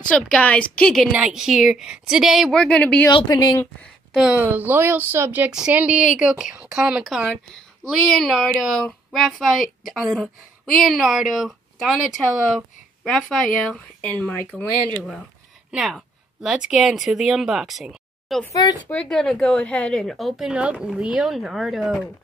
What's up guys, Giga Knight here. Today we're going to be opening the Loyal Subject San Diego Comic Con Leonardo, Raphael, uh, Leonardo, Donatello, Raphael, and Michelangelo. Now, let's get into the unboxing. So first we're going to go ahead and open up Leonardo.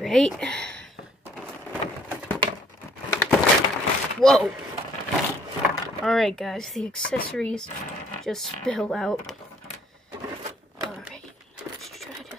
Right. Whoa! Alright, guys, the accessories just spill out. Alright, let's try to.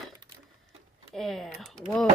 Yeah, whoa.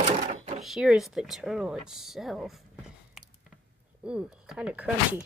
Here's the turtle itself. Ooh, kind of crunchy.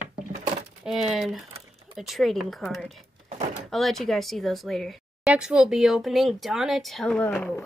And a trading card. I'll let you guys see those later. Next, we'll be opening Donatello.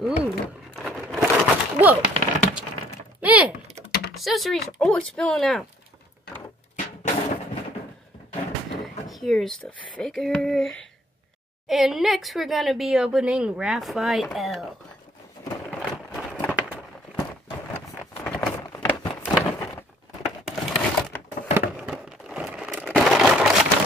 Ooh. Whoa. Man, accessories are always spilling out. Here's the figure. And next we're to be opening Raphael.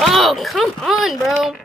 Oh, come on, bro.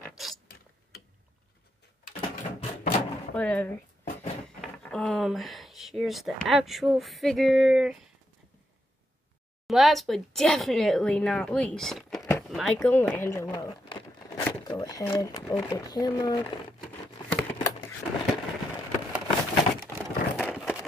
Whatever. Um, here's the actual figure. Last but definitely not least, Michelangelo. Go ahead, open him up.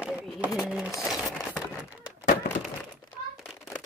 There he is.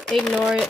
Ignore it.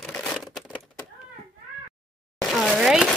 Alright.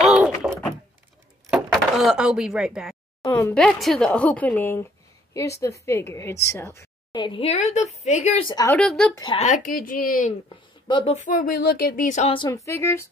Oh! Uh, I'll be right back. Um, back to the opening. Here's the figure itself. And here are the figures out of the packaging. But before we look at these awesome figures,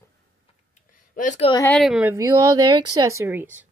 let's go ahead and review all their accessories.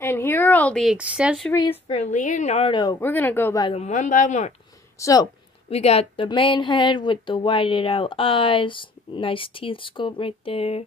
And here are all the accessories for Leonardo. We're going to go by them one by one. So, we got the main head with the whited out eyes. Nice teeth sculpt right there.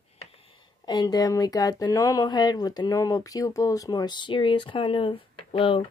And then we got the normal head with the normal pupils, more serious kind of. Well,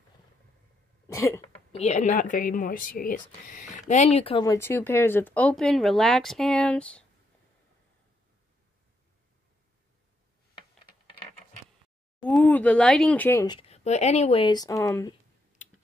yeah, not very more serious. Then you come with two pairs of open, relaxed hands. Ooh, the lighting changed. But anyways, um,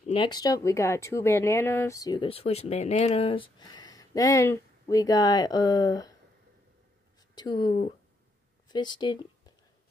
next up we got two bandanas. You can switch bandanas. Then we got, uh, two fisted.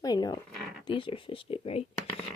Wait, no. These are fisted, right?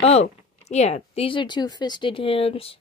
Oh, yeah. These are two fisted hands.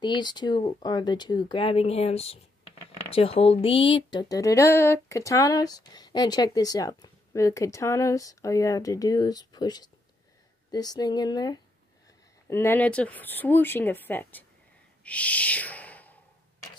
These two are the two grabbing hands to hold the da, da, da, da, katanas. And check this out. For the katanas, all you have to do is push this thing in there. And then it's a swooshing effect. So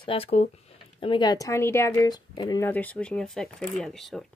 that's cool. Then we got tiny daggers and another swooshing effect for the other sword.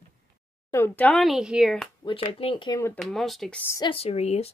So Donnie here, which I think came with the most accessories,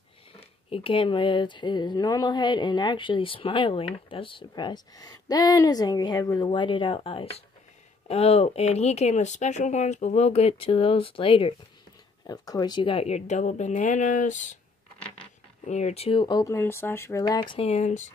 he came with his normal head and actually smiling. That's a surprise. Then his angry head with the whited out eyes. Oh, and he came with special ones, but we'll get to those later. Of course, you got your double bananas, your two open slash relaxed hands,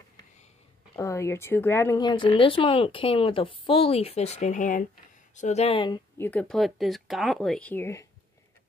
uh, your two grabbing hands, and this one came with a fully fisted hand. So then you could put this gauntlet here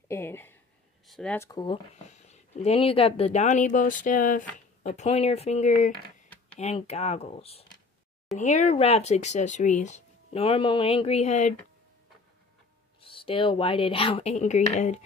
in. So that's cool. Then you got the Donnie bo staff, a pointer finger, and goggles. And here are Rap's accessories. Normal angry head, still whited out angry head.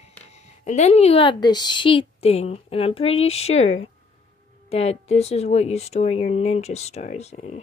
And then you have this sheath thing, and I'm pretty sure that this is what you store your ninja stars in.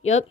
Yup.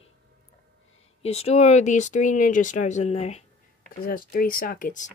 You store these three ninja stars in there, because that's three sockets.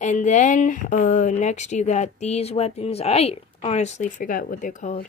And then, uh, next you got these weapons. I honestly forgot what they're called.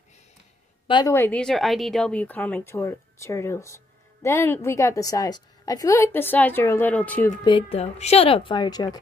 By the way, these are IDW comic tur turtles. Then we got the sais. I feel like the sais are a little too big, though. Shut up, fire truck.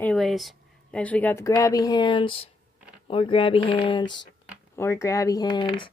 Anyways, next we got the grabby hands. More grabby hands. More grabby hands.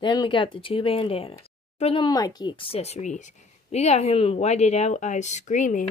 Then we got the two bandanas. For the Mikey accessories, we got him whited out eyes screaming.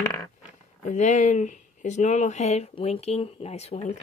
And then his normal head winking. Nice wink.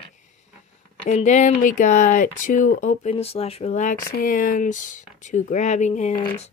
And then we got two open slash relaxed hands, two grabbing hands,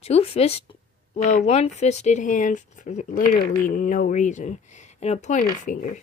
two fist, well, one fisted hand for literally no reason, and a pointer finger.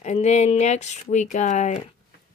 And then next we got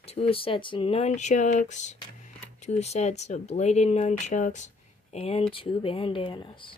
two sets of nunchucks, two sets of bladed nunchucks, and two bandanas.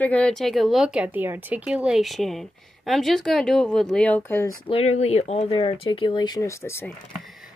We're going to take a look at the articulation. I'm just going to do it with Leo because literally all their articulation is the same.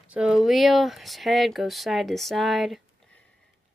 So Leo's head goes side to side.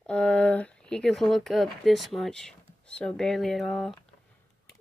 Uh, he can look up this much, so barely at all.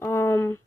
Um,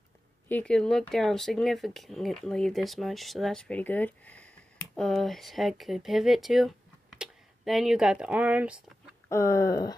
he could look down significantly this much, so that's pretty good. Uh, his head could pivot too. Then you got the arms. Uh,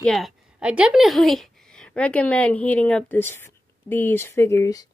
yeah, I definitely recommend heating up this these figures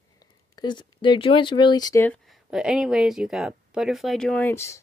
because their joints are really stiff. But anyways, you got butterfly joints,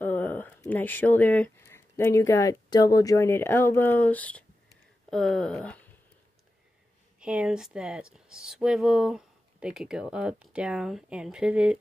uh, nice shoulder. Then you got double jointed elbows, uh, hands that swivel. They could go up, down, and pivot.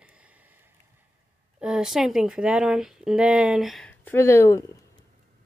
Uh, same thing for that arm. And then for the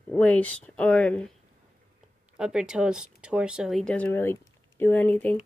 waist or upper toes, torso, he doesn't really do anything.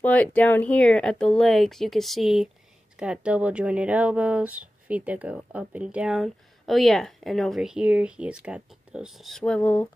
But down here at the legs, you can see he's got double jointed elbows, feet that go up and down. Oh yeah, and over here he has got those swivel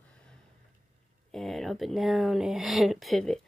and up and down and pivot.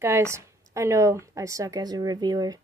Guys, I know I suck as a reviewer.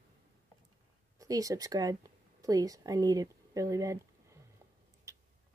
Please subscribe. Please, I need it really bad.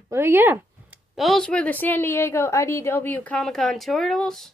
Well, yeah. Those were the San Diego IDW Comic Con Turtles.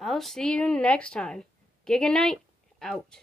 I'll see you next time. Giga Knight, out.